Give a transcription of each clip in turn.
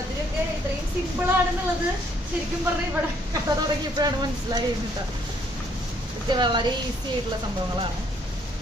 ഒക്കെ ഇത്രയും സിമ്പിൾ ആണെന്നുള്ളത് ശരിക്കും പറഞ്ഞ ഇവിടെ കഥ തുടങ്ങിയപ്പോഴാണ് മനസ്സിലായത് ഇതൊക്കെ വളരെ ഈസി ആയിട്ടുള്ള സംഭവങ്ങളാണ്.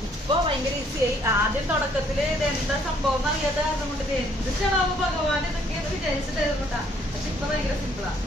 ഇപ്പൊ ഭയങ്കര ഈസി ആയി. ആദ്യം തുടക്കത്തിൽ ഇത് എന്താ സംഭവം എന്ന് അറിയാത്ത കാരണം കൊണ്ട് ഇത് എന്ത് ചെടാവ് ഭഗവാൻ ഇതൊക്കെയെന്ന് വിചാരിച്ചിട്ടായിരുന്നു കേട്ടാ. പക്ഷെ ഇപ്പൊ ഭയങ്കര സിമ്പിളാണ്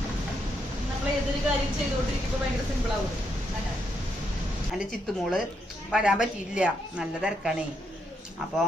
നമ്മൾ ഏതൊരു കാര്യം ചെയ്തുകൊണ്ടിരിക്കുമ്പോ ഭയങ്കര അങ്ങനെ എന്റെ ചിത്തുമോൾ വരാൻ പറ്റിയില്ല. നല്ല തിരക്കാണേ. അപ്പോൾ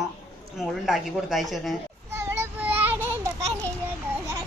മോളുണ്ടാക്കി കൊടുത്തയച്ചത് നമ്മൾ പോയാണ് എന്റെ കലയിലുണ്ടോ ഞാൻ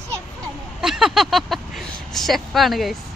ഷെഫാണ് ഗൈസ്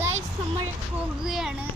ഗൈസ് നമ്മൾ പോകുകയാണ്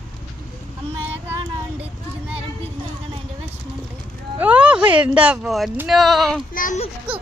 അമ്മയെ കാണാണ്ട് ഇത്തിരി നേരം പിരിഞ്ഞിരിക്കണതിന്റെ വിഷമുണ്ട് ഓ എന്താ പൊന്നോ? നമുക്ക്.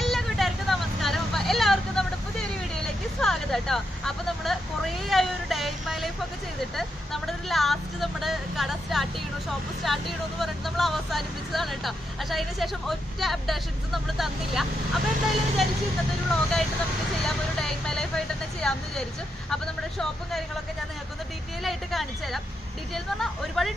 എല്ലാ കൂട്ടുകാർക്കും നമസ്കാരം. അപ്പൊ എല്ലാവർക്കും നമ്മുടെ പുതിയൊരു വീഡിയോയിലേക്ക് സ്വാഗതം കേട്ടോ. അപ്പൊ നമ്മൾ കുറേ ആയി ഒരു ഡേ ഇൻ മൈ ലൈഫ് ഒക്കെ ചെയ്തിട്ട് നമ്മുടെ ഒരു ലാസ്റ്റ് നമ്മുടെ കട സ്റ്റാർട്ട് ചെയ്യണോ ഷോപ്പ് സ്റ്റാർട്ട് ചെയ്യണോ എന്ന് പറഞ്ഞിട്ട് അവസാനിപ്പിച്ചതാണ് കേട്ടോ. പക്ഷെ അതിന് ശേഷം ഒറ്റ അപ്ഡേഷൻസ് നമ്മൾ തന്നില്ല. അപ്പൊ എന്തായാലും വിചാരിച്ചു ഇന്നത്തെ ഒരു വ്ളോഗായിട്ട് നമുക്ക് ചെയ്യാം. ഒരു ഡേ ഇൻ മൈ ലൈഫ് ആയിട്ട് തന്നെ ചെയ്യാമെന്ന് വിചാരിച്ചു. അപ്പൊ നമ്മുടെ ഷോപ്പും കാര്യങ്ങളൊക്കെ ഞാൻ നിങ്ങൾക്കൊന്ന് ഡീറ്റെയിൽ ആയിട്ട് കാണിച്ചു തരാം. ഡീറ്റെയിൽ എന്ന് പറഞ്ഞാൽ ഒരുപാട്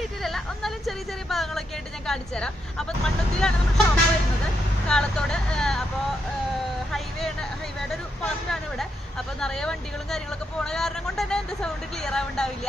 ഡീറ്റെയിൽ അല്ല. എന്നാലും ചെറിയ ചെറിയ ഭാഗങ്ങളൊക്കെ ആയിട്ട് ഞാൻ കാണിച്ചു തരാം. അപ്പൊ മണ്ണുത്തിയിലാണ് നമ്മുടെ ഷോപ്പ് വരുന്നത്. കാളത്തോട് അപ്പോൾ ഹൈവേ ഹൈവേയുടെ ഒരു പാർട്ടിലാണ് ഇവിടെ. അപ്പോൾ നിറയെ വണ്ടികളും കാര്യങ്ങളൊക്കെ പോണ കാരണം കൊണ്ട് തന്നെ എന്റെ സൗണ്ട് ക്ലിയർ ആവുണ്ടാവില്ല.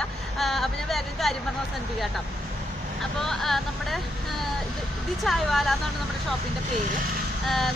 അപ്പോൾ ഞാൻ വേഗം കാര്യം പറഞ്ഞ് അവസാനിപ്പിക്കാം കേട്ടോ. അപ്പോൾ നമ്മുടെ ഇത് ചായവാല എന്നാണ് നമ്മുടെ ഷോപ്പിന്റെ പേര്.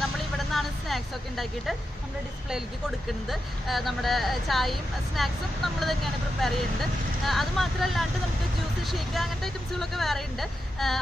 നമ്മൾ ഇവിടെ നിന്നാണ് സ്നാക്സ് ഒക്കെ ഉണ്ടാക്കിയിട്ട് നമ്മുടെ ഡിസ്പ്ലേയിലേക്ക് കൊടുക്കുന്നത്. നമ്മുടെ ചായയും സ്നാക്സും നമ്മൾ തന്നെയാണ് പ്രിപ്പയർ ചെയ്യുന്നത്. അത് മാത്രമല്ലാണ്ട് നമുക്ക് ജ്യൂസ് ഷേക്ക് അങ്ങനത്തെ ഐറ്റംസുകളൊക്കെ വേറെ ഉണ്ട്.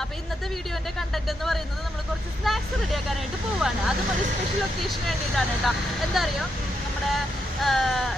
അപ്പോൾ ഇന്നത്തെ വീഡിയോന്റെ കണ്ടന്റ് എന്ന് പറയുന്നത് നമ്മൾ കുറച്ച് സ്നാക്സ് റെഡിയാക്കാനായിട്ട് പോവാണ്. അതും ഒരു സ്പെഷ്യൽ ഒക്കേഷന് വേണ്ടിയിട്ടാണ് കേട്ടോ. എന്താ അറിയോ? നമ്മുടെ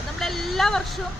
നമ്മളെല്ലാ വർഷവും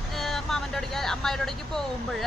മാമന്റെ അവിടേക്ക് അമ്മായിയുടെ അവിടേക്ക് പോകുമ്പോൾ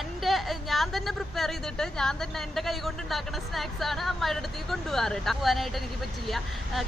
എന്റെ ഞാൻ തന്നെ പ്രിപ്പയർ ചെയ്തിട്ട് ഞാൻ തന്നെ എന്റെ കൈ കൊണ്ട് ഉണ്ടാക്കുന്ന സ്നാക്സ് ആണ് അമ്മായിയുടെ അടുത്തേക്ക് കൊണ്ടുപോകാറ് കേട്ടോ പോകാനായിട്ട് എനിക്ക് പറ്റില്ല.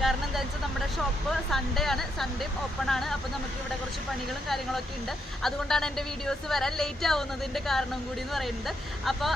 കാരണം എന്താ വെച്ചാൽ നമ്മുടെ ഷോപ്പ് സൺഡേ ആണ്. സൺഡേ ഓപ്പൺ ആണ്. അപ്പോൾ നമുക്ക് ഇവിടെ കുറച്ച് പണികളും കാര്യങ്ങളൊക്കെ ഉണ്ട്. അതുകൊണ്ടാണ് എന്റെ വീഡിയോസ് വരാൻ ലേറ്റ് ആവുന്നതിന്റെ കാരണം കൂടി എന്ന് പറയുന്നത്. അപ്പോൾ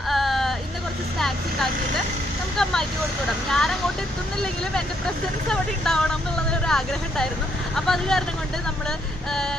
ഇന്ന് കുറച്ച് സ്നാക്സ് ഉണ്ടാക്കിയിട്ട് നമുക്ക് അമ്മായിക്ക് കൊടുത്തുവിടാം. ഞാൻ അങ്ങോട്ട് എത്തുന്നില്ലെങ്കിലും എന്റെ പ്രസൻസ് അവിടെ ഉണ്ടാവണം എന്നുള്ളത് ആഗ്രഹം ഉണ്ടായിരുന്നു അപ്പോൾ അത് കാരണം കൊണ്ട് നമ്മൾ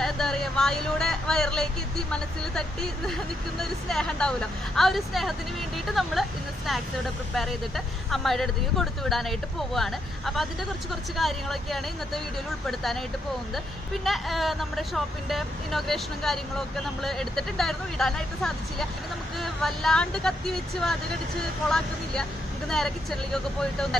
എന്താ പറയുക വായിലൂടെ വയറിലേക്ക് എത്തി മനസ്സിൽ തട്ടി നിൽക്കുന്ന ഒരു സ്നേഹം ഉണ്ടാവുമല്ലോ ആ ഒരു സ്നേഹത്തിന് വേണ്ടിയിട്ട് നമ്മൾ ഇന്ന് സ്നാക്സ് ഇവിടെ പ്രിപ്പയർ ചെയ്തിട്ട് അമ്മയുടെ അടുത്തേക്ക് കൊടുത്തു വിടാനായിട്ട് പോവുകയാണ്. അപ്പോൾ അതിന്റെ കുറച്ച് കുറച്ച് കാര്യങ്ങളൊക്കെയാണ് ഇന്നത്തെ വീഡിയോയിൽ ഉൾപ്പെടുത്താനായിട്ട് പോകുന്നത്. പിന്നെ നമ്മുടെ ഷോപ്പിന്റെ ഇനോഗ്രേഷനും കാര്യങ്ങളും ഒക്കെ നമ്മൾ എടുത്തിട്ടുണ്ടായിരുന്നു. ഇടാനായിട്ട് സാധിച്ചില്ല. പിന്നെ നമുക്ക് വല്ലാണ്ട് കത്തി വെച്ച് വാചകടിച്ച് കൊളാക്കുന്നില്ല. നമുക്ക് നേരെ കിച്ചണിലേക്കൊക്കെ പോയിട്ട് ഒന്ന്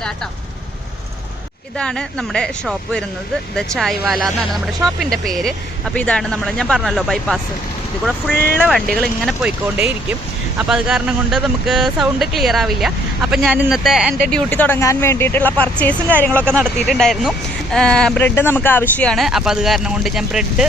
വരാട്ടോ ഇതാണ് നമ്മുടെ ഷോപ്പ് വരുന്നത്. ദ ചായ്വാല എന്നാണ് നമ്മുടെ ഷോപ്പിന്റെ പേര്. അപ്പോൾ ഇതാണ് നമ്മൾ ഞാൻ പറഞ്ഞല്ലോ ബൈപ്പാസ് ഇത് കൂടെ ഫുള്ള് വണ്ടികൾ ഇങ്ങനെ പോയിക്കൊണ്ടേയിരിക്കും. അപ്പോൾ അത് കാരണം കൊണ്ട് നമുക്ക് സൗണ്ട് ക്ലിയർ ആവില്ല. അപ്പം ഞാൻ ഇന്നത്തെ എന്റെ ഡ്യൂട്ടി തുടങ്ങാൻ വേണ്ടിയിട്ടുള്ള പർച്ചേസും കാര്യങ്ങളൊക്കെ നടത്തിയിട്ടുണ്ടായിരുന്നു. ബ്രെഡ് നമുക്ക് ആവശ്യമാണ്. അപ്പോൾ അത് കാരണം കൊണ്ട് ഞാൻ ബ്രെഡ്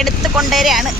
എടുത്തു കൊണ്ടുവരികയാണ്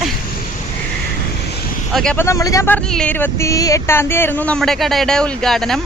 ഓക്കെ അപ്പൊ നമ്മൾ ഞാൻ പറഞ്ഞില്ലേ ഇരുപത്തി എട്ടാം തീയതി ആയിരുന്നു നമ്മുടെ കടയുടെ ഉദ്ഘാടനം.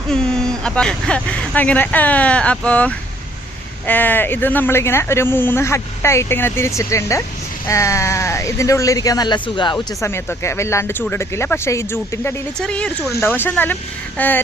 അപ്പൊ അങ്ങനെ അപ്പോൾ ഇത് നമ്മളിങ്ങനെ ഒരു മൂന്ന് ഹട്ടായിട്ട് ഇങ്ങനെ തിരിച്ചിട്ടുണ്ട്. ഇതിന്റെ ഉള്ളിലിരിക്കാൻ നല്ല സുഖ ഉച്ച സമയത്തൊക്കെ. വല്ലാണ്ട് ചൂടെടുക്കില്ല. പക്ഷേ ഈ ജൂട്ടിന്റെ അടിയിൽ ചെറിയൊരു ചൂടുണ്ടാവും. പക്ഷെ എന്നാലും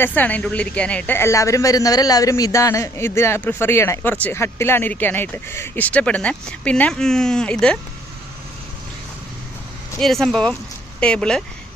രസമാണ് അതിന്റെ ഉള്ളിലിരിക്കാനായിട്ട്. എല്ലാവരും വരുന്നവരെല്ലാവരും ഇതാണ് ഇത് പ്രിഫർ ചെയ്യണേ. കുറച്ച് ഹട്ടിലാണ് ഇരിക്കാനായിട്ട് ഇഷ്ടപ്പെടുന്നത് പിന്നെ ഇത് ഈ ഒരു സംഭവം ടേബിൾ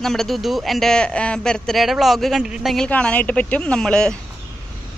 നമ്മുടെ ദുദു എന്റെ ബർത്ത്ഡേയുടെ വ്ളോഗ് കണ്ടിട്ടുണ്ടെങ്കിൽ കാണാനായിട്ട് പറ്റും. നമ്മൾ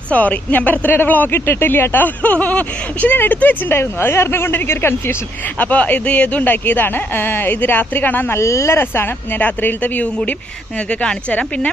സോറി ഞാൻ ബർത്ത്ഡേയുടെ വ്ളോഗ് ഇട്ടിട്ടില്ല കേട്ടോ. പക്ഷെ ഞാൻ എടുത്തു വെച്ചിട്ടുണ്ടായിരുന്നു. അത് കാരണം കൊണ്ട് എനിക്കൊരു കൺഫ്യൂഷൻ അപ്പോൾ ഇത് ഏതും ഉണ്ടാക്കിയതാണ്. ഇത് രാത്രി കാണാൻ നല്ല രസമാണ് ഞാൻ രാത്രിയിലത്തെ വ്യൂവും കൂടിയും നിങ്ങൾക്ക് കാണിച്ചു തരാം. പിന്നെ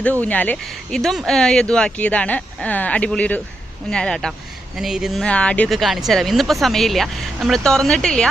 ഇത് ഊഞ്ഞാൽ ഇതും ഏതും ആക്കിയതാണ്. ആ, അടിപൊളി ഒരു ഊഞ്ഞാലാട്ടോ ഞാൻ ഇരുന്ന് ആടിയൊക്കെ കാണിച്ചു തരാം. ഇന്നിപ്പോൾ സമയമില്ല. നമ്മൾ തുറന്നിട്ടില്ല.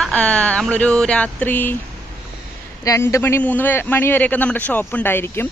നമ്മളൊരു രാത്രി രണ്ട് മണി മൂന്ന് മണി വരെയൊക്കെ നമ്മുടെ ഷോപ്പ് ഉണ്ടായിരിക്കും.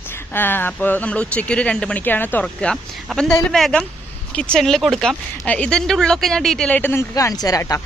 അപ്പോൾ നമ്മൾ ഉച്ചയ്ക്ക് ഒരു രണ്ട് മണിക്കാണ് തുറക്കുക. അപ്പോൾ എന്തായാലും വേഗം കിച്ചണിൽ കൊടുക്കാം. ഇതിന്റെ ഉള്ളൊക്കെ ഞാൻ ഡീറ്റെയിൽ ആയിട്ട് നിങ്ങൾക്ക് കാണിച്ചു തരാം കേട്ടോ.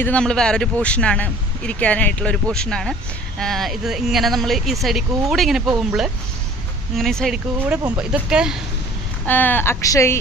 ഇത് നമ്മൾ വേറൊരു പോർഷനാണ് ഇരിക്കാനായിട്ടുള്ള ഒരു പോർഷനാണ് ഇത് ഇങ്ങനെ നമ്മൾ ഈ സൈഡിൽ കൂടെ ഇങ്ങനെ പോകുമ്പോൾ ഇങ്ങനെ ഈ സൈഡിൽ കൂടെ പോകുമ്പോൾ ഇതൊക്കെ അക്ഷയ്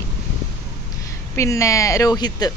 പിന്നെ രോഹിത്ത്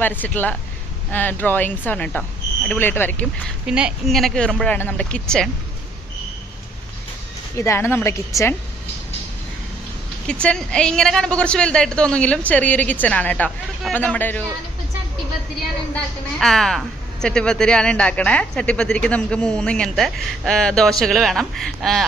വരച്ചിട്ടുള്ള ഡ്രോയിങ്സാണ് കേട്ടോ. അടിപൊളിയായിട്ട് വരയ്ക്കും. പിന്നെ ഇങ്ങനെ കയറുമ്പോഴാണ് നമ്മുടെ കിച്ചൺ ഇതാണ് നമ്മുടെ കിച്ചൺ കിച്ചൺ ഇങ്ങനെ കാണുമ്പോൾ കുറച്ച് വലുതായിട്ട് തോന്നുമെങ്കിലും ചെറിയൊരു കിച്ചൺ ആണ് കേട്ടോ. അപ്പൊ നമ്മുടെ ഒരു ആ ചട്ടിപ്പത്തിരിയാണ് ഉണ്ടാക്കണേ. ചട്ടിപ്പത്തിരിക്ക് നമുക്ക് മൂന്ന് ഇങ്ങനത്തെ ദോശകൾ വേണം.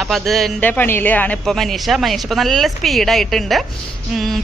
അപ്പം അതിന്റെ പണിയിലാണ് ഇപ്പോൾ മനീഷ. മനീഷ ഇപ്പോൾ നല്ല സ്പീഡായിട്ടുണ്ട്.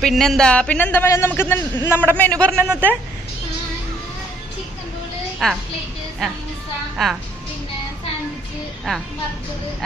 പിന്നെന്താ പിന്നെന്താ നമുക്ക് നമ്മുടെ മെനു പറഞ്ഞ ഇന്നത്തെ? ആ ആ. ആ.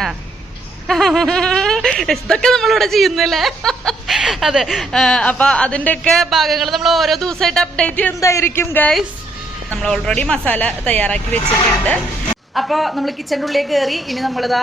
ആ. ഇതൊക്കെ നമ്മളിവിടെ ചെയ്യുന്നില്ലേ? അതെ. അപ്പൊ അതിന്റെയൊക്കെ ഭാഗങ്ങൾ നമ്മൾ ഓരോ ദിവസമായിട്ട് അപ്ഡേറ്റ് ചെയ്യുന്നതായിരിക്കും ഗൈസ് നമ്മൾ ഓൾറെഡി മസാല തയ്യാറാക്കി വെച്ചിട്ടുണ്ട്. അപ്പോൾ നമ്മൾ കിച്ചന്റെ ഉള്ളിൽ കയറി ഇനി നമ്മളിതാ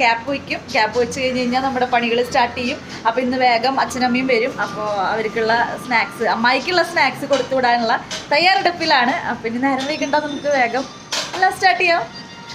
ക്യാപ്പ് വയ്ക്കും ക്യാപ്പ് വെച്ച് കഴിഞ്ഞ് കഴിഞ്ഞാൽ നമ്മുടെ പണികൾ സ്റ്റാർട്ട് ചെയ്യും. അപ്പോൾ ഇന്ന് വേഗം അച്ഛനമ്മയും വരും. അപ്പോൾ അവർക്കുള്ള സ്നാക്സ് അമ്മായിക്കുള്ള സ്നാക്സ് കൊടുത്തു വിടാനുള്ള തയ്യാറെടുപ്പിലാണ്. അപ്പം ഇനി നേരം വൈകണ്ട നമുക്ക് വേഗം എല്ലാം സ്റ്റാർട്ട് ചെയ്യാം.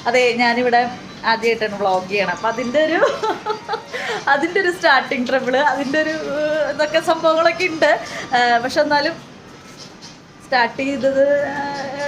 അതെ ഞാനിവിടെ ആദ്യമായിട്ടാണ് വ്ളോഗ് ചെയ്യണം. അപ്പം അതിന്റെ ഒരു അതിന്റെ ഒരു സ്റ്റാർട്ടിങ് ട്രബിൾ അതിന്റെ ഒരു ഇതൊക്കെ സംഭവങ്ങളൊക്കെ ഉണ്ട്. പക്ഷെ എന്നാലും സ്റ്റാർട്ട് ചെയ്തത്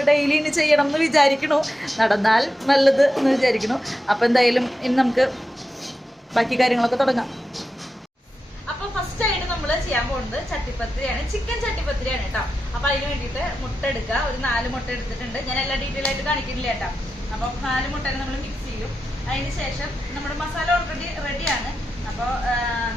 ഡെയിലി ഇനി ചെയ്യണം എന്ന് വിചാരിക്കണു. നടന്നാൽ നല്ലത് എന്ന് വിചാരിക്കണു. അപ്പം എന്തായാലും ഇനി നമുക്ക് ബാക്കി കാര്യങ്ങളൊക്കെ തുടങ്ങാം. നമ്മൾ ചെയ്യാൻ പോകുന്നത് ചട്ടിപ്പത്തിരിയാണ്. ചിക്കൻ ചട്ടിപ്പത്തിരിയാണ് കേട്ടോ. അപ്പൊ അതിന് വേണ്ടിയിട്ട് മുട്ട എടുക്കുക. ഒരു നാല് മുട്ട എടുത്തിട്ടുണ്ട്. ഞാൻ എല്ലാ ഡീറ്റെയിൽ ആയിട്ട് കാണിക്കുന്നില്ല കേട്ടോ. അപ്പൊ നാല് മുട്ടനെ നമ്മൾ മിക്സ് ചെയ്യും. അതിന് ശേഷം നമ്മുടെ മസാല ഓൾറെഡി റെഡിയാണ് അപ്പോൾ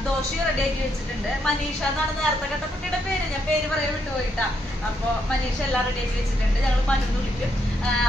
ദോശയും റെഡി ആക്കി വെച്ചിട്ടുണ്ട്. മനീഷ എന്നാണ് നേരത്തെ കണ്ട കുട്ടിയുടെ പേര്. ഞാൻ പേര് പറയാൻ വിട്ടുപോയിട്ടാ. അപ്പോൾ മനീഷ എല്ലാം റെഡി ആക്കി വെച്ചിട്ടുണ്ട്. ഞങ്ങൾ മനു വിളിക്കും.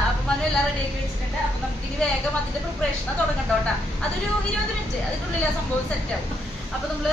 അപ്പൊ മനു എല്ലാം റെഡി ആക്കി വെച്ചിട്ടുണ്ട്. അപ്പൊ നമുക്ക് ഇനി വേഗം അതിന്റെ പ്രിപ്പറേഷൻ തുടങ്ങണ്ടോട്ടാ അതൊരു ഇരുപത് മിനിറ്റ് അതിനുള്ളിൽ ആ സംഭവം സെറ്റ് ആവും. അപ്പൊ നമ്മൾ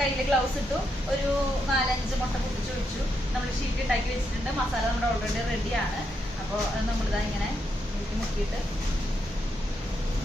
കയ്യിൽ ഗ്ലൗസ് ഇട്ടു ഒരു നാലഞ്ച് മുട്ട പൊട്ടിച്ച് വെച്ചു നമ്മൾ ഷീറ്റ് ഉണ്ടാക്കി വെച്ചിട്ടുണ്ട്. മസാല നമ്മുടെ ഓൾറെഡി റെഡിയാണ് അപ്പോൾ നമ്മളിതാ ഇങ്ങനെ ഇതിലേക്ക് മുക്കിയിട്ട്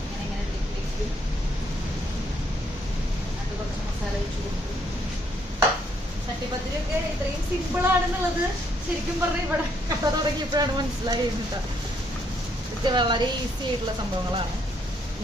ഇങ്ങനെ ഇങ്ങനെ വെക്കും അത് കുറച്ച് മസാല വെച്ച് കൊടുക്കും ചട്ടിപ്പത്തിരിയൊക്കെ ഇത്രയും സിമ്പിൾ ആണെന്നുള്ളത് ശരിക്കും പറഞ്ഞാൽ ഇവിടെ കട്ട തുടങ്ങിയപ്പോഴാണ് മനസ്സിലായത് കേട്ടോ. വളരെ ഈസി ആയിട്ടുള്ള സംഭവങ്ങളാണ്.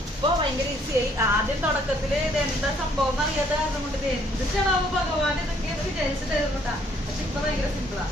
ഇപ്പൊ ഭയങ്കര ഈസി ആയി. ആദ്യം തുടക്കത്തിൽ ഇത് എന്താ സംഭവം എന്ന് അറിയാത്ത കാരണം കൊണ്ട് ഇത് എന്ത് ചെയ്യണോ ഭഗവാൻ ഇതൊക്കെ വിചാരിച്ചിട്ടായിരുന്നു കേട്ടാ പക്ഷെ ഇപ്പൊ ഭയങ്കര സിമ്പിളാ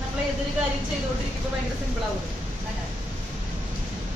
നമ്മൾ ഏതൊരു കാര്യം ചെയ്തുകൊണ്ടിരിക്കുമ്പോ ഭയങ്കര സിമ്പിൾ ആവും.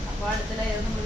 അപ്പൊ അടുത്ത ലെയർ നമ്മൾ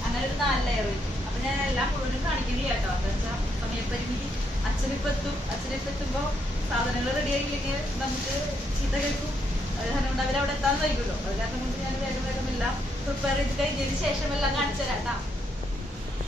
അങ്ങനെ ഒരു നാല് ലെയർ വെക്കും. അപ്പൊ ഞാൻ എല്ലാം മുഴുവനും കാണിക്കുന്നില്ല കേട്ടോ എന്താ വെച്ചാൽ സമയപരിമിതി? അച്ഛനിപ്പോ എത്തും അച്ഛനിപ്പോ എത്തുമ്പോ സാധനങ്ങൾ റെഡി ആയില്ലെങ്കിൽ നമുക്ക് ചീത്ത കേൾക്കും. അത് കാരണം കൊണ്ട് അവരവിടെ എത്താൻ വൈകുമല്ലോ. അത് കാരണം കൊണ്ട് ഞാൻ വേഗം വേഗം എല്ലാം പ്രിപ്പയർ ചെയ്ത് കഴിഞ്ഞതിന് ശേഷം എല്ലാം കാണിച്ചു തരാം കേട്ടാ.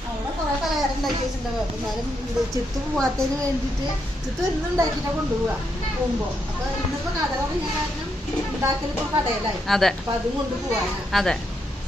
അവിടെ കുറെ പലഹാരം ഉണ്ടാക്കി വെച്ചിട്ടുണ്ടാവും. അപ്പൊ എന്നാലും ഇത് ചിത്തു പോവാത്തതിന് വേണ്ടിയിട്ട് ചിത്തു ഇന്ന് ഉണ്ടാക്കിട്ടാ കൊണ്ടുപോവാ പോകുമ്പോ. അപ്പൊ ഇന്നിപ്പോ കട തുടങ്ങിയ കാരണം ഉണ്ടാക്കലിപ്പോ കടയിലായി. അതെ. അപ്പൊ അതും കൊണ്ടുപോവാണ് അതെ.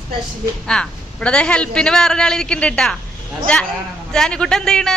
സ്പെഷ്യലി ആ ഇവിടെ ഹെൽപ്പിന് വേറൊരാൾ ഇരിക്കുന്നുണ്ട് കേട്ടാ. ജാനിക്കുട്ട എന്ത് ചെയ്യണ്?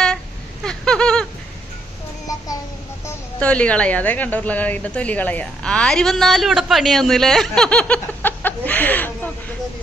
തൊലി കളയ അതെ കണ്ട ഉരുളക്കിഴങ്ങിന്റെ തൊലി കളയ ആര് വന്നാലും ഇവിടെ പണിയാന്നില്ലേ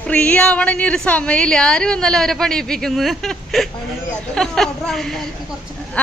ഫ്രീ ആവണ ഇനി ഒരു സമയമില്ല. ആര് വന്നാലും അവരെ പണിയിപ്പിക്കുന്നു.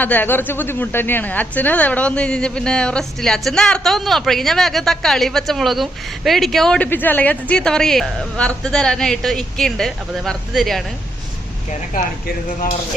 അതെ കുറച്ച് ബുദ്ധിമുട്ട് തന്നെയാണ്. അച്ഛനും അതെ ഇവിടെ വന്നു കഴിഞ്ഞാൽ പിന്നെ റെസ്റ്റില്ല അച്ഛൻ നേരത്തെ വന്നു. അപ്പോഴേക്കും ഞാൻ വേഗം തക്കാളി പച്ചമുളകും മേടിക്കാൻ ഓടിപ്പിച്ചു. അല്ലെങ്കിൽ അച്ഛൻ ചീത്ത പറയേ. വറുത്ത് തരാനായിട്ട് ഇക്കയുണ്ട്. അപ്പൊ വറുത്ത് തരികയാണ്.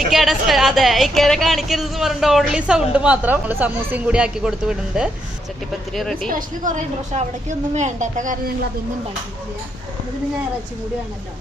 ഇക്കയുടെ അതെ ഇക്കയുടെ കാണിക്കരുതെന്ന് പറഞ്ഞിട്ട് ഓൺലി സൗണ്ട് മാത്രം നമ്മൾ സമൂസയും കൂടി ആക്കി കൊടുത്തു വിടുന്നുണ്ട്. ചട്ടിപ്പത്തിരി റെഡി സ്പെഷ്യൽ കുറെ ഉണ്ട് പക്ഷെ അവിടേക്ക് ഒന്നും വേണ്ടാത്ത കാരണം ഞങ്ങൾ അതൊന്നും ഉണ്ടാക്കിയിട്ടില്ല. ഇത് പിന്നെ ഞായറാഴ്ചയും കൂടി ആണല്ലോ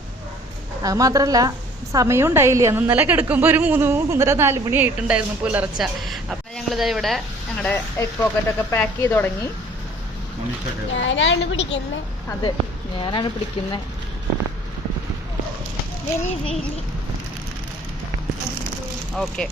അത് മാത്രല്ല സമയം ഉണ്ടായില്ല. ഇന്നലെ കിടക്കുമ്പോൾ ഒരു മൂന്ന് മൂന്നര നാല് മണി ആയിട്ടുണ്ടായിരുന്നു പുലർച്ച. അപ്പം ഞങ്ങളിതാ ഇവിടെ ഞങ്ങളുടെ എഗ് പോക്കറ്റ് ഒക്കെ പാക്ക് ചെയ്ത് തുടങ്ങി. അതെ ഞാനാണ് പിടിക്കുന്നത് ഓക്കെ.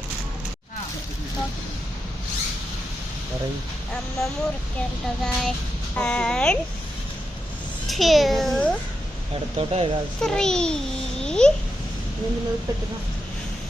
അമ്മ മുറിക്കേണ്ടതായി ത്രീ two, three,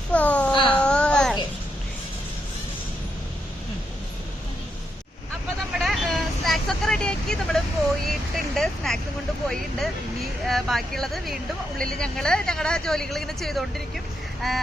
four. അപ്പൊ നമ്മുടെ സ്നാക്സ് ഒക്കെ റെഡിയാക്കി നമ്മൾ പോയിട്ടുണ്ട്. സ്നാക്സും കൊണ്ട് പോയിട്ടുണ്ട് ഇനി ബാക്കിയുള്ളത് വീണ്ടും ഉള്ളിൽ ഞങ്ങൾ ഞങ്ങളുടെ ജോലികൾ ഇങ്ങനെ ചെയ്തുകൊണ്ടിരിക്കും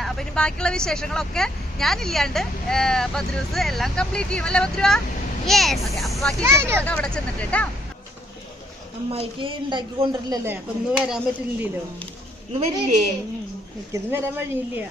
അപ്പൊ ഇനി ബാക്കിയുള്ള വിശേഷങ്ങളൊക്കെ ഞാൻ ഇല്ലാണ്ട് ബദ്രൂസ് എല്ലാം കംപ്ലീറ്റ് ചെയ്യും അല്ലേ അപ്പൊ ബാക്കി അവിടെ ചെന്നിട്ട് കേട്ടോ. അമ്മായിക്ക് ഉണ്ടാക്കി കൊണ്ടിട്ടില്ലല്ലേ അപ്പൊ ഇന്ന് വരാൻ പറ്റില്ലല്ലോ. ഇന്ന് വരില്ലേ? എനിക്കിത് വരാൻ വഴിയില്ല.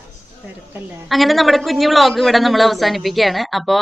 അങ്ങനെ നമ്മുടെ കുഞ്ഞു വ്ളോഗ് ഇവിടെ നമ്മൾ അവസാനിപ്പിക്കുകയാണ്. അപ്പോ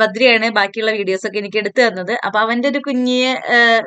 ബദ്രിയാണ് ബാക്കിയുള്ള വീഡിയോസ് ഒക്കെ എനിക്ക് എടുത്തു തന്നത്. അപ്പൊ അവന്റെ ഒരു കുഞ്ഞിയെ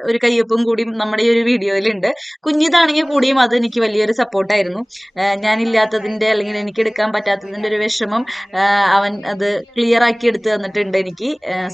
ഒരു കയ്യൊപ്പും കൂടി നമ്മുടെ ഈ ഒരു വീഡിയോയിലുണ്ട് കുഞ്ഞിതാണെങ്കിൽ കൂടിയും അത് എനിക്ക് വലിയൊരു സപ്പോർട്ടായിരുന്നു ഞാനില്ലാത്തതിന്റെ അല്ലെങ്കിൽ എനിക്ക് എടുക്കാൻ പറ്റാത്തതിന്റെ ഒരു വിഷമം അവൻ അത് ക്ലിയർ ആക്കി എടുത്തു തന്നിട്ടുണ്ട് എനിക്ക്.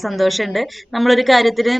സന്തോഷമുണ്ട്. നമ്മളൊരു കാര്യത്തിന്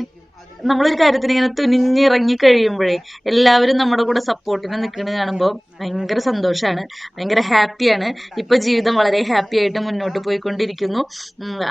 നമ്മളൊരു കാര്യത്തിന് ഇങ്ങനെ തുനിഞ്ഞിറങ്ങി കഴിയുമ്പോഴേ എല്ലാവരും നമ്മുടെ കൂടെ സപ്പോർട്ടിന് നിൽക്കുന്നത് കാണുമ്പോൾ ഭയങ്കര സന്തോഷമാണ് ഭയങ്കര ഹാപ്പിയാണ് ഇപ്പൊ ജീവിതം വളരെ ഹാപ്പി ആയിട്ട് മുന്നോട്ട് പോയിക്കൊണ്ടിരിക്കുന്നു.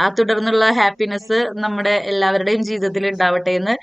ആ തുടർന്നുള്ള ഹാപ്പിനെസ് നമ്മുടെ എല്ലാവരുടെയും ജീവിതത്തിൽ ഉണ്ടാവട്ടെ എന്ന്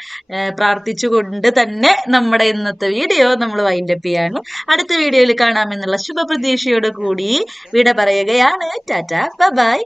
പ്രാർത്ഥിച്ചുകൊണ്ട് തന്നെ നമ്മുടെ ഇന്നത്തെ വീഡിയോ നമ്മൾ വൈൻഡപ്പ് ചെയ്യാണ്. അടുത്ത വീഡിയോയിൽ കാണാമെന്നുള്ള ശുഭപ്രതീക്ഷയോട് കൂടി വിട പറയുകയാണ്. ടാറ്റ ബൈ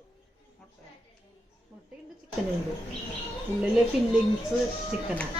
ഉള്ളിൽ ഫില്ലിങ്സ് ചിക്കനാണ്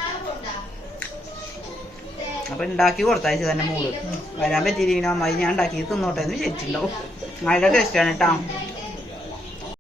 അപ്പൊ ഉണ്ടാക്കി കൊടുത്തയച്ചു തന്നെ മൂൾ. വരാൻ പറ്റിയിരിക്കണോ അമ്മായി ഞാൻ ഉണ്ടാക്കി തിന്നോട്ടെ എന്ന് വിചാരിച്ചിട്ടുണ്ടാവും. നല്ല ടേസ്റ്റാണ് കേട്ടോ